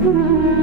Mm-hmm.